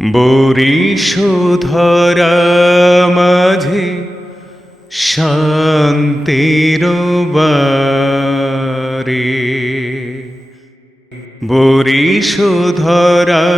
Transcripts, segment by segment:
বরিশোধরা মাঝে শান্তির বারে। বরিশোধরা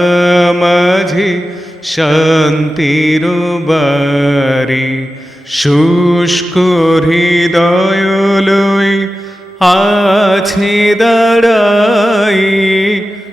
মাঝে শান্তির বারে। শুষ্ক হৃদয় লই আছে দাঁড়াই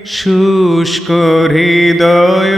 শুষ্ক হৃদয়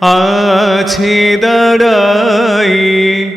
আছে দাঁড়াই।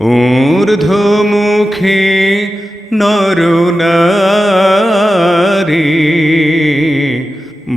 ঊর্ধ্ব মুখে নরনারী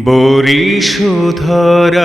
বরিশোধরা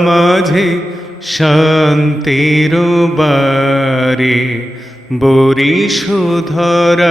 মাঝে শান্তির বারে। বরিশোধরা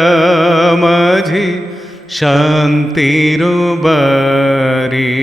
মাঝে শান্তির বারে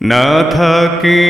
না থাকে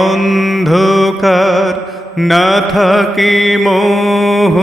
অন্ধকার, না থাকে মোহ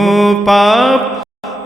পাপ,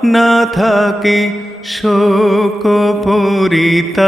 না থাকে শোক পরিতাপ।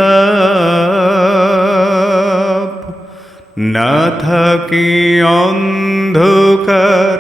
না থাকে অন্ধকার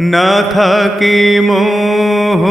না থাকে মোহ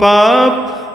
পাপ,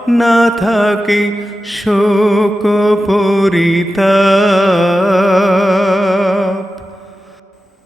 না থাকে শোক পরিতাপ।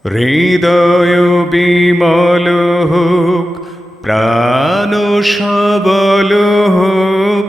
হৃদয় বিমল হোক, প্রাণ সবল হোক,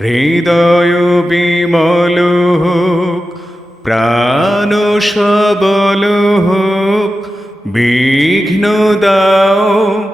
হৃদয় বিমল হোক, প্রাণ সবল হোক, বিঘ্ন দাও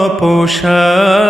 অপসারে।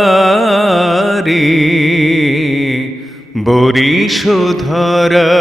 বরিশোধরা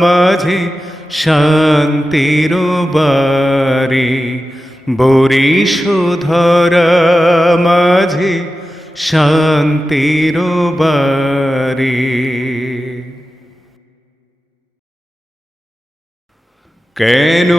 মাঝে শান্তির বারে বরিশোধরা মাঝে শান্তির বারে কেন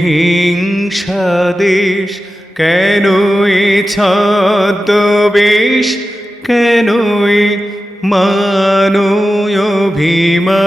হিংসা দেশ কেন ছদ্মবেশ কেন অভিমান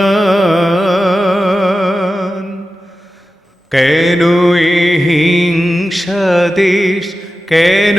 কেন এ হিংসা দেশ কেন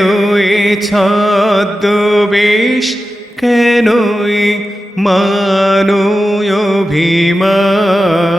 ছদ্মবেশ কেন অভিমান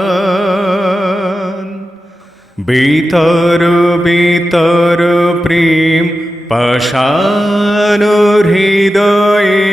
বিতর বিতর প্রেম পাশান হৃদয়ে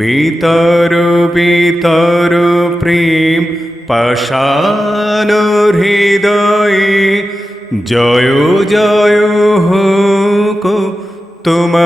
বিতর বিতর প্রেম পাশান হৃদয়ে জয় জয় হোক তোমারি।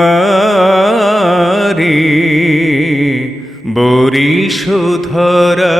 বরিশোধরা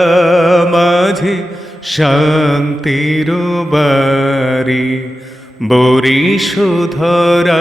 মাঝে শান্তির বাড়ি। বরিশোধরা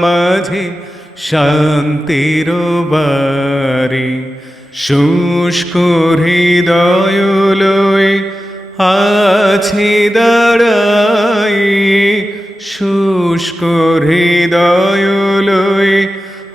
মাঝে শান্তির বাড়ি। শুষ্ক হৃদয় লই আছে দাঁড়াই। শুষ্ক হৃদয় লই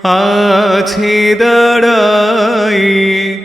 আছে দাঁড়াই।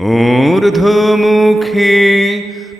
ঊর্ধ্ব মুখে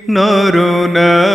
নরনারী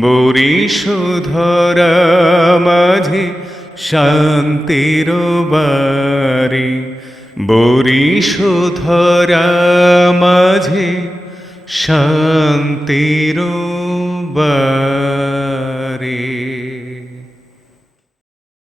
বরিশোধরা মাঝে শান্তির বারে বরিশোধরা মাঝে শান্তির বারে